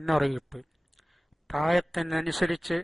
മുന്നറിയിപ്പ്. പ്രായത്തിനനുസരിച്ച്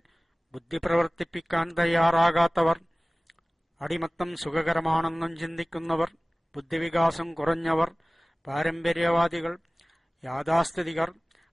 ബുദ്ധി പ്രവർത്തിപ്പിക്കാൻ തയ്യാറാകാത്തവർ അടിമത്തം സുഖകരമാണെന്നും ചിന്തിക്കുന്നവർ ബുദ്ധിവികാസം കുറഞ്ഞവർ പാരമ്പര്യവാദികൾ യാഥാസ്ഥിതികർ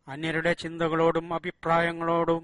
അന്യരുടെ ചിന്തകളോടും അഭിപ്രായങ്ങളോടും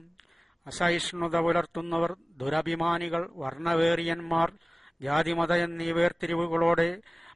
അസഹിഷ്ണുത പുലർത്തുന്നവർ ദുരഭിമാനികൾ വർണവേറിയന്മാർ ജാതിമത എന്നീ വേർതിരിവുകളോടെ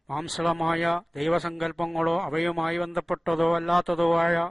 മാംസളമായ ദൈവസങ്കല്പങ്ങളോ അവയുമായി ബന്ധപ്പെട്ടതോ അല്ലാത്തതോ ആയ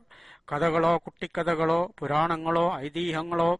കഥകളോ കുട്ടിക്കഥകളോ പുരാണങ്ങളോ ഐതിഹ്യങ്ങളോ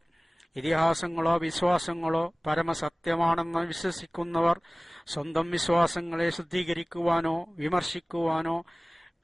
ഇതിഹാസങ്ങളോ വിശ്വാസങ്ങളോ പരമസത്യമാണെന്ന് വിശ്വസിക്കുന്നവർ സ്വന്തം വിശ്വാസങ്ങളെ ശുദ്ധീകരിക്കുവാനോ വിമർശിക്കുവാനോ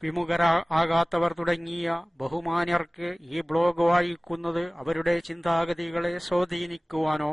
വിമുഖരാ ആകാത്തവർ തുടങ്ങിയ ബഹുമാന്യർക്ക് ഈ ബ്ലോഗ് വായിക്കുന്നത് അവരുടെ ചിന്താഗതികളെ സ്വാധീനിക്കുവാനോ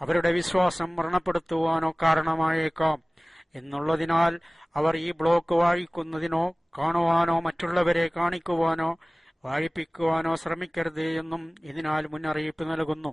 അവരുടെ വിശ്വാസം മരണപ്പെടുത്തുവാനോ കാരണമായേക്കാം. എന്നുള്ളതിനാൽ അവർ ഈ ബ്ലോക്ക് വാഴിക്കുന്നതിനോ കാണുവാനോ മറ്റുള്ളവരെ കാണിക്കുവാനോ വാഴിപ്പിക്കുവാനോ ശ്രമിക്കരുത് എന്നും ഇതിനാൽ മുന്നറിയിപ്പ് നൽകുന്നു.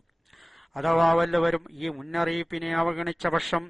അഥവാ വല്ലവരും ഈ മുന്നറിയിപ്പിനെ അവഗണിച്ച പക്ഷം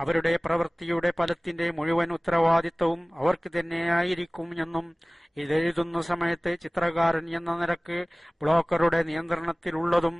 അവരുടെ പ്രവൃത്തിയുടെ ഫലത്തിന്റെ മുഴുവൻ ഉത്തരവാദിത്വവും അവർക്ക് തന്നെയായിരിക്കും എന്നും ഇതെഴുതുന്ന സമയത്ത് ചിത്രകാരൻ എന്ന നിലയ്ക്ക് ബ്ലോക്കറുടെ നിയന്ത്രണത്തിലുള്ളതും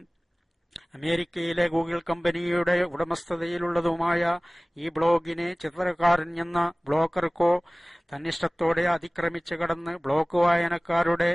അമേരിക്കയിലെ ഗൂഗിൾ കമ്പനിയുടെ ഉടമസ്ഥതയിലുള്ളതുമായ ഈ ബ്ലോഗിനെ ചിത്രകാരൻ എന്ന ബ്ലോക്കർക്കോ തന്നിഷ്ടത്തോടെ അതിക്രമിച്ച് കടന്ന് ബ്ലോക്ക് വായനക്കാരുടെ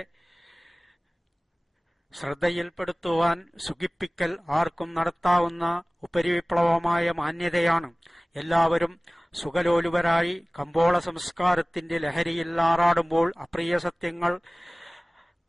ശ്രദ്ധയിൽപ്പെടുത്തുവാൻ സുഖിപ്പിക്കൽ ആർക്കും നടത്താവുന്ന ഉപരിവിപ്ലവമായ മാന്യതയാണ്. എല്ലാവരും സുഖലോലുപരായി കമ്പോള സംസ്കാരത്തിന്റെ ലഹരിയിൽ ആറാടുമ്പോൾ അപ്രിയ സത്യങ്ങൾ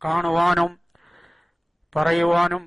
കാണുവാനും പറയുവാനും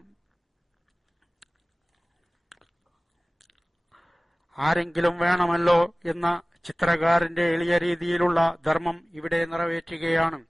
ആരെങ്കിലും വേണമല്ലോ എന്ന ചിത്രകാരന്റെ എളിയ രീതിയിലുള്ള ധർമ്മം ഇവിടെ നിറവേറ്റുകയാണ്.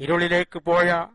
ഇരുളിലേക്ക് പോയ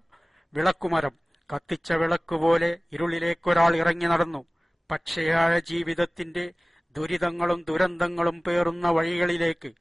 വിളക്കുമരം കത്തിച്ച വിളക്കുപോലെ ഇരുളിലേക്കൊരാൾ ഇറങ്ങി നടന്നു. പക്ഷയായ ജീവിതത്തിന്റെ ദുരിതങ്ങളും ദുരന്തങ്ങളും പേറുന്ന വഴികളിലേക്ക്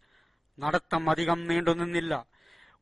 നടത്തം അധികം നീണ്ടുനിന്നില്ല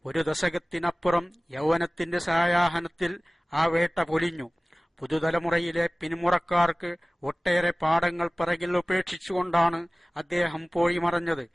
ഒരു ദശകത്തിനപ്പുറം യൗവനത്തിന്റെ സായാഹനത്തിൽ ആ വേട്ട പൊലിഞ്ഞു. പുതുതലമുറയിലെ പിന്മുറക്കാർക്ക് ഒട്ടേറെ പാഠങ്ങൾ പിറകിൽ ഉപേക്ഷിച്ചുകൊണ്ടാണ് അദ്ദേഹം പോയി മറഞ്ഞത്.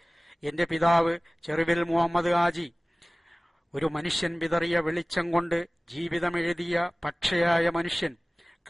എന്റെ പിതാവ് ചെറുവിൽ മുഹമ്മദ് ഹാജി. ഒരു മനുഷ്യൻ വിതറിയ വെളിച്ചം കൊണ്ട് ജീവിതമെഴുതിയ പക്ഷയായ മനുഷ്യൻ.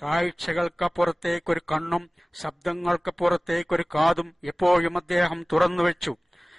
കാഴ്ചകൾക്കപ്പുറത്തേക്കൊരു കണ്ണും ശബ്ദങ്ങൾക്കപ്പുറത്തേക്കൊരു കാതും എപ്പോഴും അദ്ദേഹം തുറന്നുവെച്ചു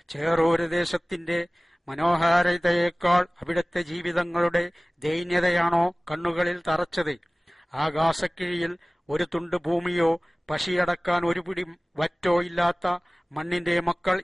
ചേറൂര് ദേശത്തിന്റെ മനോഹാരിതയേക്കാൾ അവിടുത്തെ ജീവിതങ്ങളുടെ ദൈന്യതയാണോ കണ്ണുകളിൽ തറച്ചത്? ആകാശക്കിഴിയിൽ ഒരു തുണ്ട് ഭൂമിയോ പശിയടക്കാൻ ഒരു പിടി വറ്റോ ഇല്ലാത്ത മണ്ണിന്റെ മക്കൾ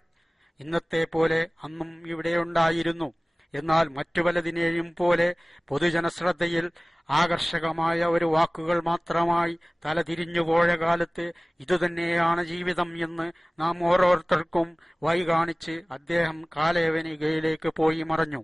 ഇന്നത്തെ പോലെ അന്നും ഇവിടെയുണ്ടായിരുന്നു എന്നാൽ മറ്റു പലതിനെയും പോലെ പൊതുജനശ്രദ്ധയിൽ ആകർഷകമായ ഒരു വാക്കുകൾ മാത്രമായി തലതിരിഞ്ഞുപോയ കാലത്ത് ഇതുതന്നെയാണ് ജീവിതം എന്ന് നാം ഓരോരുത്തർക്കും വൈകാണിച്ച് അദ്ദേഹം കാലേവനികയിലേക്ക് പോയി മറഞ്ഞു.